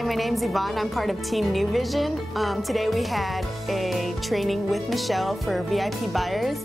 Hi, my is Yvonne. I'm part of Team New Vision. Um, today we had a training with Michelle for VIP buyers.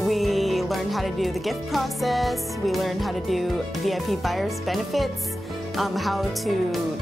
We learned how to do the gift process. We learned how to do VIP buyers benefits, um, how to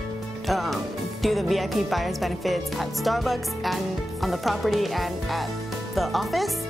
um, do the VIP buyers benefits at Starbucks and on the property and at the office.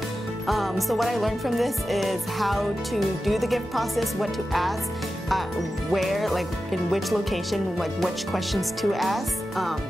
Um, so what I learned from this is how to do the gift process, what to ask, uh, where, like in which location, like which questions to ask. Um,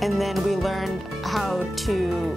and then we learned how to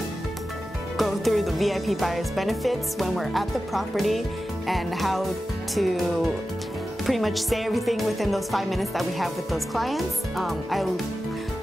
go through the VIP buyer's benefits when we're at the property and how to pretty much say everything within those five minutes that we have with those clients. Um, I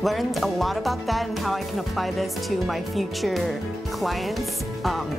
learned a lot about that and how I can apply this to my future clients um,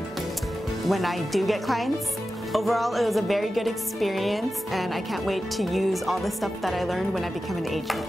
when I do get clients. Overall, it was a very good experience and I can't wait to use all the stuff that I learned when I become an agent.